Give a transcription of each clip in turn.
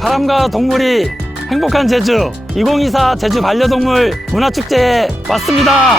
사람과 동물이 행복한 제주 2024 제주 반려동물 문화축제에 왔습니다.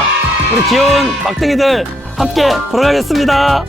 우리 귀여운 막둥이들 함께 보러 가겠습니다.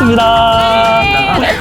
반갑습니다.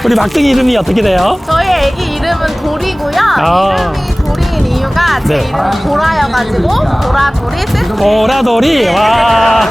우리 막둥이 이름이 어떻게 돼요? 저희 애기 이름은 돌이고요. 아. 이름이 돌이인 이유가 제 네. 이름은 보라여가지고 보라 돌이 세트. 보라돌이 와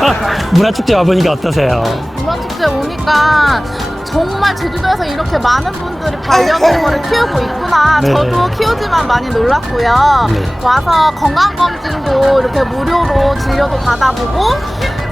문화축제 와보니까 어떠세요? 문화축제 오니까 정말 제주도에서 이렇게 많은 분들이 반려동물을 키우고 있구나. 네. 저도 키우지만 많이 놀랐고요. 네. 와서 건강검진도 이렇게 무료로 진료도 받아보고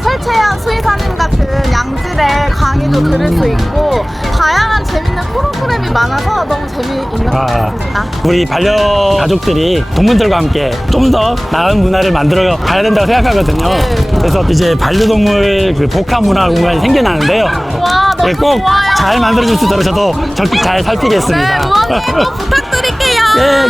설채연 수의사님 같은 양질의 강의도 들을 수 있고 다양한 재밌는 프로그램이 많아서 너무 재미있는 것 아, 같습니다. 우리 반려 가족들이 동물들과 함께 좀 더 나은 문화를 만들어 가야 된다고 생각하거든요. 네. 그래서 이제 반려동물 그 복합 문화 공간이 생겨나는데요. 와 너무 네, 꼭 좋아요. 잘 만들어 줄 수 있도록 저도 적극 잘 살피겠습니다. 네, 무언님 꼭 부탁드릴게요. 네,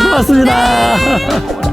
고맙습니다.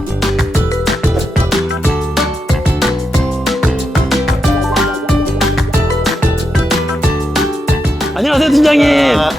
안녕하세요, 팀장님. 아,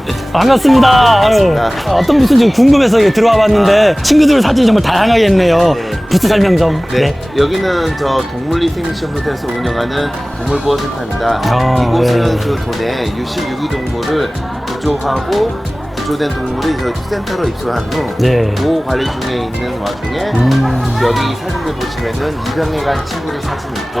반갑습니다. 아유, 반갑습니다. 어떤 무슨 지금 궁금해서 들어와 봤는데 친구들 사진이 정말 다양하게 있네요. 네. 부스 설명 좀. 네. 여기는 저 동물리생시험센터에서 운영하는 동물보호센터입니다. 아, 이곳은 네. 그 도내 유식 유기동물을 구조하고 구조된 동물이 저희 센터로 입소한 후 네. 보호 관리 중에 있는 와중에 음. 여기 사진들 보시면은 입양해 간 친구들 사진이 있고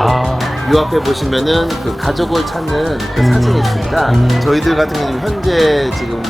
아. 이 앞에 보시면은 그 가족을 찾는 그 음. 사진이 있습니다. 음. 저희들 같은 경우는 현재 지금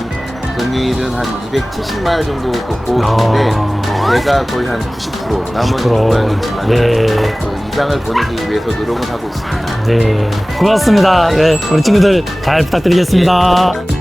동일은 한 270만 원 정도 그 보호 중인데 아. 얘가 거의 한 90% 나머지 90%. 고양이지만 네. 그 입양을 보내기 위해서 노력을 하고 있습니다. 네. 고맙습니다. 네. 우리 친구들 잘 부탁드리겠습니다.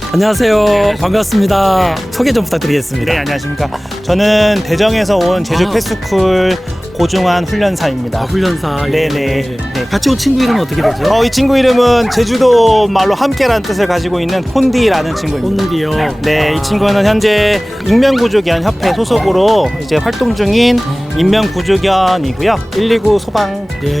안녕하세요. 반갑습니다. 소개 좀 부탁드리겠습니다. 네, 안녕하십니까. 저는 대정에서 온 제주 아. 패스쿨 고중한 훈련사입니다. 아, 훈련사. 예. 네네. 네. 같이 온 친구 이름은 어떻게 되죠? 어, 이 친구 이름은 제주도 말로 함께라는 뜻을 가지고 있는 폰디라는 친구입니다. 혼디요. 네, 이 친구는 현재 인명구조견 협회 소속으로 이제 활동 중인 인명구조견이고요. 119 소방 예.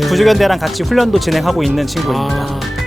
구조견대랑 같이 훈련도 진행하고 있는 친구입니다. 아.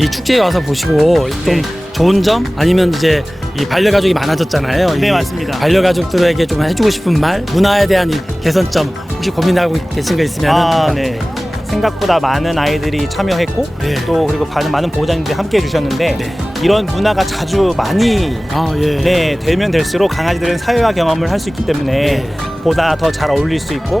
이 축제에 와서 보시고 좀 네. 좋은 점 아니면 이제 이 반려가족이 많아졌잖아요. 네, 이 맞습니다. 반려가족들에게 좀 해주고 싶은 말, 문화에 대한 이 개선점 혹시 고민하고 계신 거 있으면 아, 네. 생각보다 많은 아이들이 참여했고 네. 또 그리고 많은 많은 보호자님들이 함께 해주셨는데 네. 이런 문화가 자주 많이 아, 예. 네, 되면 될수록 강아지들은 사회화 경험을 할 수 있기 때문에 네. 보다 더 잘 어울릴 수 있고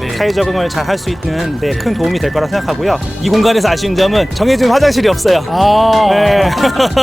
네. 사회 적응을 잘 할 수 있는 데큰 도움이 될 거라 생각하고요. 이 공간에서 아쉬운 점은 정해진 화장실이 없어요. 아, 네.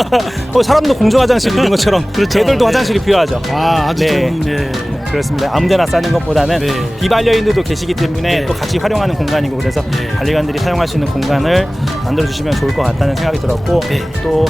어, 사람도 공중 화장실 있는 것처럼 그렇죠. 개들도 네. 화장실이 필요하죠. 아, 아주 네. 좀, 예. 네, 그렇습니다. 아무데나 싸는 것보다는 네. 비반려인들도 계시기 때문에 네. 또 같이 활용하는 공간이고 그래서 네. 반려견들이 사용할 수 있는 공간을 만들어 주시면 좋을 것 같다는 생각이 들었고 네. 또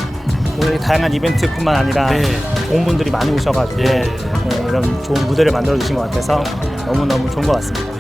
오늘 다양한 이벤트뿐만 아니라 네. 좋은 분들이 많이 오셔가지고 예. 네, 이런 좋은 무대를 만들어 주신 것 같아서 너무 너무 좋은 것 같습니다.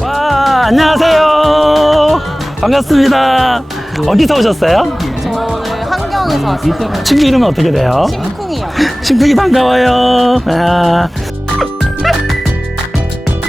와, 안녕하세요. 반갑습니다. 어디서 오셨어요? 저는 한경에서 왔어요. 친구 이름은 어떻게 돼요? 심쿵이요. 심쿵이 반가워요. 아.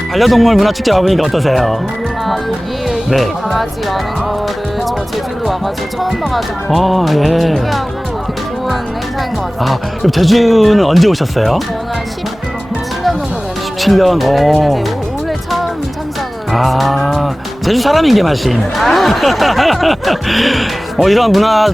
반려동물 문화축제 와보니까 어떠세요? 아 여기에 네. 이렇게 강아지 많은 거를 저 제주도 와가지고 처음 봐가지고 아, 예. 신기하고 되게 좋은 행사인 것 같아요. 아, 그럼 제주는 언제 오셨어요? 저는 한 17년 정도 됐는데 17년, 오. 네, 올- 올해 처음 참석을 했어요. 아, 제주 사람인 게 맛임. 어, 이런 문화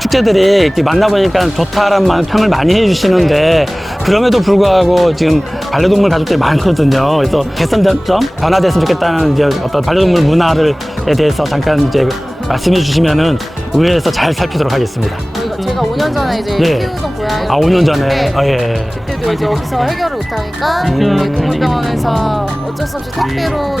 축제들이 이렇게 만나보니까 좋다라는 말- 평을 많이 해주시는데 그럼에도 불구하고 지금 반려동물 가족들이 많거든요. 그래서 개선점 변화됐으면 좋겠다는 이제 어떤 반려동물 문화를에 대해서 잠깐 이제 말씀해 주시면은 의회에서 잘 살피도록 하겠습니다. 이거 제가 5년 전에 이제 예. 키우던 고양이 아, 5년 전에. 아, 예. 그때도 이제 여기서 해결을 못하니까 음. 이제 동물병원에서 어쩔 수 없이 택배로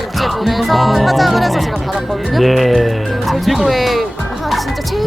육지 보내서 화장을 해서 제가 받았거든요. 예. 제주도에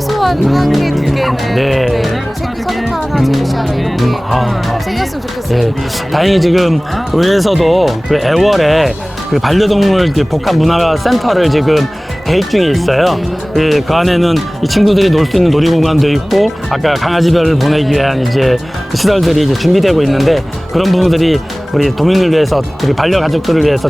최소한 한 개 두 개는 네. 네, 뭐 새끼 서류판 하나 제주시 하나 이런 게 아. 꼭 생겨 생겼으면 좋겠어요. 예, 다행히 지금 의회에서도 그 애월에 그 반려동물 그 복합 문화 센터를 지금 계획 중에 있어요. 예, 그 안에는 이 친구들이 놀 수 있는 놀이공간도 있고 아까 강아지별을 보내기 위한 이제 그 시설들이 이제 준비되고 있는데 그런 부분들이 우리 도민을 위해서 우리 반려 가족들을 위해서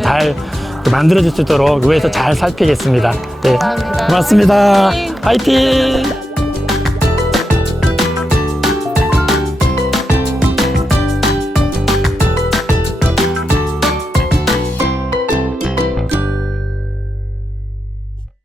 잘 만들어질 수 있도록 의회에서 잘 살피겠습니다. 예, 고맙습니다. 화이팅!